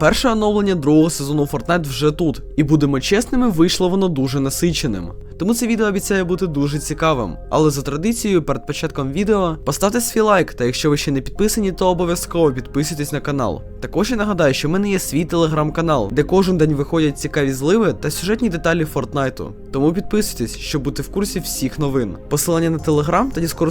Перше оновлення другого сезону Fortnite вже тут, і будемо чесними, вийшло воно дуже насиченим. Тому це відео обіцяє бути дуже цікавим. Але за традицією, перед початком відео поставте свій лайк, та якщо ви ще не підписані, то обов'язково підписуйтесь на канал. Також я нагадаю, що в мене є свій телеграм-канал, де кожен день виходять цікаві зливи та сюжетні деталі Фортнайту. Тому підписуйтесь, щоб бути в курсі всіх новин. Посилання на телеграм та Discord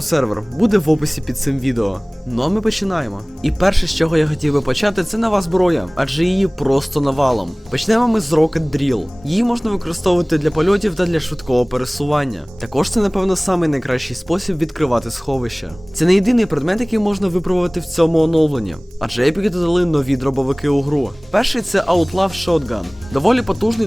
сервер буде в описі під цим відео. Ну а ми починаємо. І перше, з чого я хотів би почати, це нова зброя, адже її просто навалом. Почнемо ми з Rocket Drill. Її можна використовувати для польотів та для швидкого пересування. Також це, напевно, самий найкращий спосіб відкривати сховище. Це не єдиний предмет, який можна випробувати в цьому оновленні, адже епіки додали нові дробовики у гру. Перший це Outlaw Shotgun, доволі потужний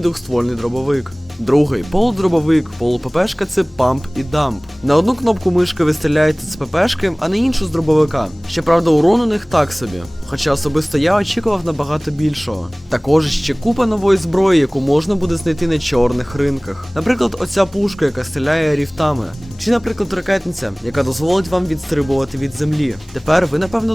двохствольний дробовик. Другий полудробовик, полу-ППшка це памп і дамп. На одну кнопку мишки ви стріляєте з ППшки, а на іншу з дробовика. Щоправда, урон у них так собі. Хоча особисто я очікував набагато більшого. Також ще купа нової зброї, яку можна буде знайти на чорних ринках. Наприклад, оця пушка, яка стріляє ріфтами. Чи, наприклад, ракетниця, яка дозволить вам відстрибувати від землі. Тепер ви напевно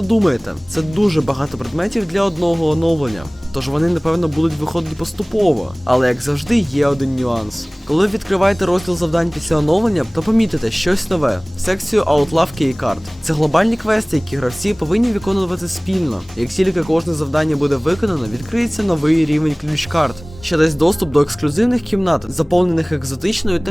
думаєте, це дуже багато предметів для одного оновлення. Тож вони, напевно, будуть виходити поступово. Але як завжди, є один нюанс. Коли відкриваєте розділ завдань після оновлення, то помітите щось нове секцію Outlaw Keycard. Це глобальні квести, які гравці повинні виконувати спільно. Як тільки кожне завдання буде виконано, відкриється новий рівень ключ-карт, що дасть доступ до ексклюзивних кімнат, заповнених екзотичною та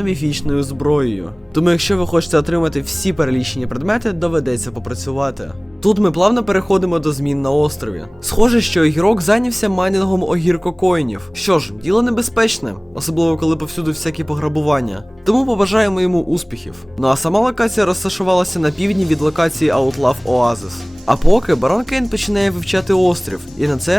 міфічною зброєю. Тому, якщо ви хочете отримати всі перелічені предмети, доведеться попрацювати. Тут ми плавно переходимо до змін на острові. Схоже, що огірок зайнявся майнінгом огіркокоїнів. Що ж, діло небезпечне, особливо коли повсюди всякі пограбування. Тому побажаємо йому успіхів. Ну а сама локація розташувалася на півдні від локації Outlaw Oasis. А поки барон Кейн починає вивчати острів, і на цей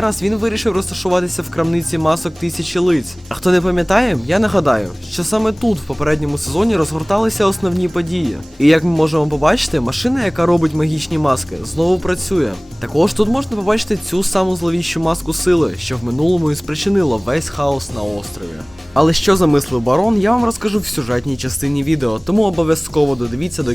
раз він вирішив розташуватися в крамниці масок тисячі лиць. А хто не пам'ятає, я нагадаю, що саме тут в попередньому сезоні розгорталися основні події. І як ми можемо побачити, машина, яка робить магічні маски, знову працює. Також тут можна побачити цю саму зловіщу маску сили, що в минулому і спричинило весь хаос на острові. Але що замислив барон, я вам розкажу в сюжетній частині відео, тому обов'язково додивіться до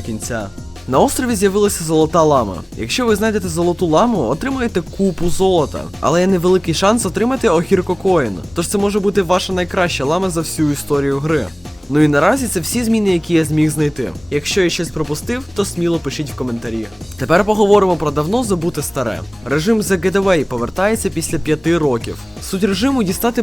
кінця. На острові з'явилася золота лама. Якщо ви знайдете золоту ламу, отримаєте купу золота. Але є невеликий шанс отримати огіркокоін. Тож це може бути ваша найкраща лама за всю історію гри. Ну і наразі це всі зміни, які я зміг знайти. Якщо я щось пропустив, то сміло пишіть в коментарі. Тепер поговоримо про давно забуте старе. Режим The Getaway повертається після 5 років. Суть режиму дістати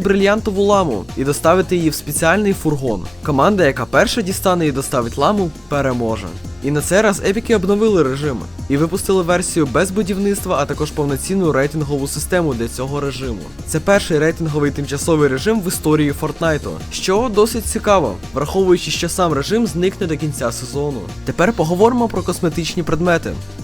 брильянтову ламу і доставити її в спеціальний фургон. Команда, яка перша дістане і доставить ламу, переможе. І на цей раз епіки обновили режим і випустили версію без будівництва, а також повноцінну рейтингову систему для цього режиму. Це перший рейтинговий тимчасовий режим в історії Фортнайту, що досить цікаво, враховуючи, що сам режим зникне до кінця сезону. Тепер поговоримо про косметичні предмети.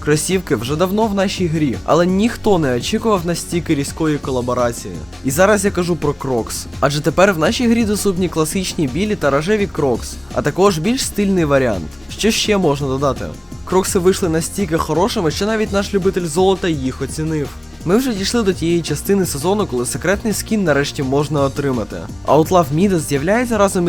Кросівки вже давно в нашій грі, але ніхто не очікував настільки різкої колаборації. І зараз я кажу про Крокс. Адже тепер в нашій грі доступні класичні білі та рожеві Крокс, а також більш стильний варіант. Що ще можна додати? Крокси вийшли настільки хорошими, що навіть наш любитель золота їх оцінив. Ми вже дійшли до тієї частини сезону, коли секретний скін нарешті можна отримати. Outlaw Midas з'являється разом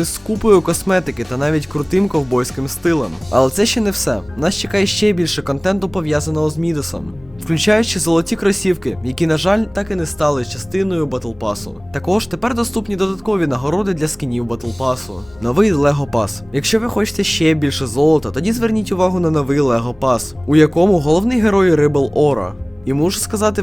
із купою косметики та навіть крутим ковбойським стилем. Але це ще не все. Нас чекає ще більше контенту пов'язаного з Мідасом. Включаючи золоті кросівки, які, на жаль, так і не стали частиною Pass. Також тепер доступні додаткові нагороди для скінів Pass. Новий Lego Pass. Якщо ви хочете ще більше золота, тоді зверніть увагу на новий Lego Pass, у якому головний герой Rebel Ора. І мушу сказати,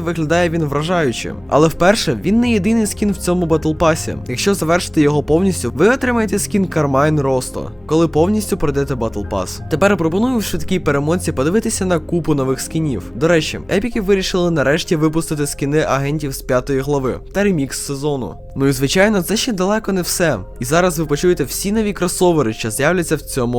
виглядає він вражаюче. Але вперше він не єдиний скін в цьому батл пасі. Якщо завершити його повністю, ви отримаєте скін Кармайн Росто, коли повністю пройдете батл пас. Тепер пропоную в швидкій перемонці подивитися на купу нових скінів. До речі, епіки вирішили нарешті випустити скіни агентів з п'ятої глави та ремікс сезону. Ну і звичайно, це ще далеко не все. І зараз ви почуєте всі нові кросовери, що з'являться в цьому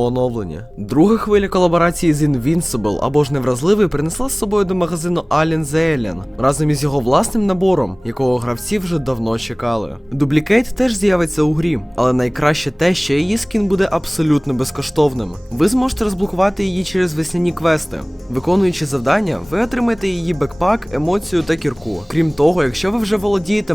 оновленні. Друга хвиля колаборації з Invincible або ж невразливий принесла з собою до магазину Alien the разом із його власним набором, якого гравці вже давно чекали. Дублікейт теж з'явиться у грі, але найкраще те, що її скін буде абсолютно безкоштовним. Ви зможете розблокувати її через весняні квести. Виконуючи завдання, ви отримаєте її бекпак, емоцію та кірку. Крім того, якщо ви вже володієте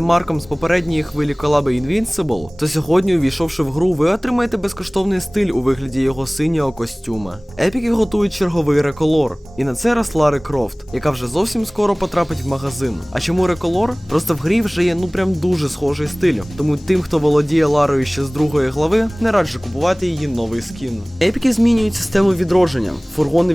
марком з попередньої хвилі колаби Invincible, то сьогодні, увійшовши в гру, ви отримаєте безкоштовний стиль у вигляді його синього костюма. Епіки готують черговий реколор, і на це раз Лари Крофт, яка вже зовсім скоро скоро потрапить в магазин. А чому реколор? Просто в грі вже є ну прям дуже схожий стиль. Тому тим, хто володіє Ларою ще з другої глави, не раджу купувати її новий скін. Епіки змінюють систему відродження. Фургони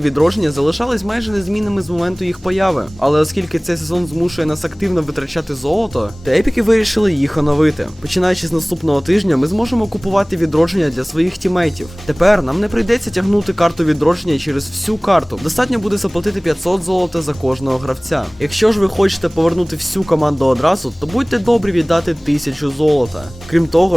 відродження залишались майже незмінними з моменту їх появи. Але оскільки цей сезон змушує нас активно витрачати золото, то епіки вирішили їх оновити. Починаючи з наступного тижня, ми зможемо купувати відродження для своїх тімейтів. Тепер нам не прийдеться тягнути карту відродження через всю карту. Достатньо буде заплатити 500 золота за кожного гравця. Якщо ж ви хочете повернути всю команду одразу, то будьте добрі віддати 1000 золота. Крім того,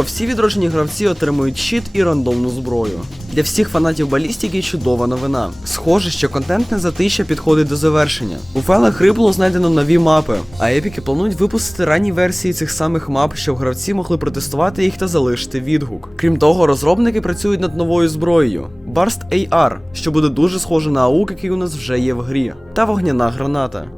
всі відроджені гравці отримують щит і рандомну зброю. Для всіх фанатів балістики чудова новина. Схоже, що контентне затища підходить до завершення. У файлах гри було знайдено нові мапи, а епіки планують випустити ранні версії цих самих мап, щоб гравці могли протестувати їх та залишити відгук. Крім того, розробники працюють над новою зброєю. Burst AR, що буде дуже схоже на аук, який у нас вже є в грі, та вогняна граната.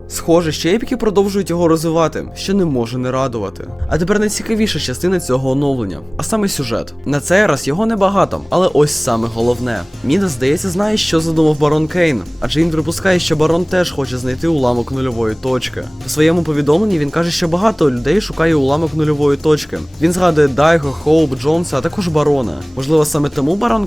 Схоже, що епіки продовжують його розвивати, що не може не радувати. А тепер найцікавіша частина цього оновлення, а саме сюжет. На цей раз його небагато, але ось саме головне. Міда, здається, знає, що задумав барон Кейн, адже він припускає, що барон теж хоче знайти уламок нульової точки. У своєму повідомленні він каже, що багато людей шукає уламок нульової точки. Він згадує Дайго, Хоуп, Джонса, а також барона. Можливо, саме тому барон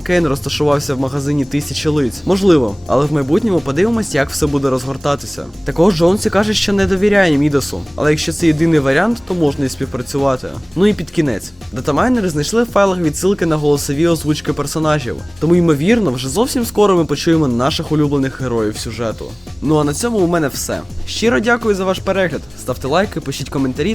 Кейн розташувався в магазині тисячі лиць. Можливо, але в майбутньому подивимось, як все буде розгортатися. Також Джонсі каже, що не довіряє Мідасу, але якщо це єдиний варіант, то можна і співпрацювати. Ну і під кінець. Датамайнери знайшли в файлах відсилки на голосові озвучки персонажів. Тому, ймовірно, вже зовсім скоро ми почуємо наших улюблених героїв сюжету. Ну а на цьому у мене все. Щиро дякую за ваш перегляд. Ставте лайки, пишіть коментарі,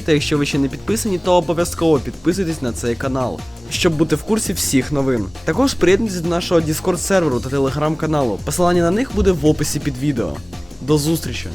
та якщо ви ще не підписані, то обов'язково підписуйтесь на цей канал. Щоб бути в курсі всіх новин. Також приєднуйтесь до нашого Discord серверу та телеграм каналу. Посилання на них буде в описі під відео. До зустрічі!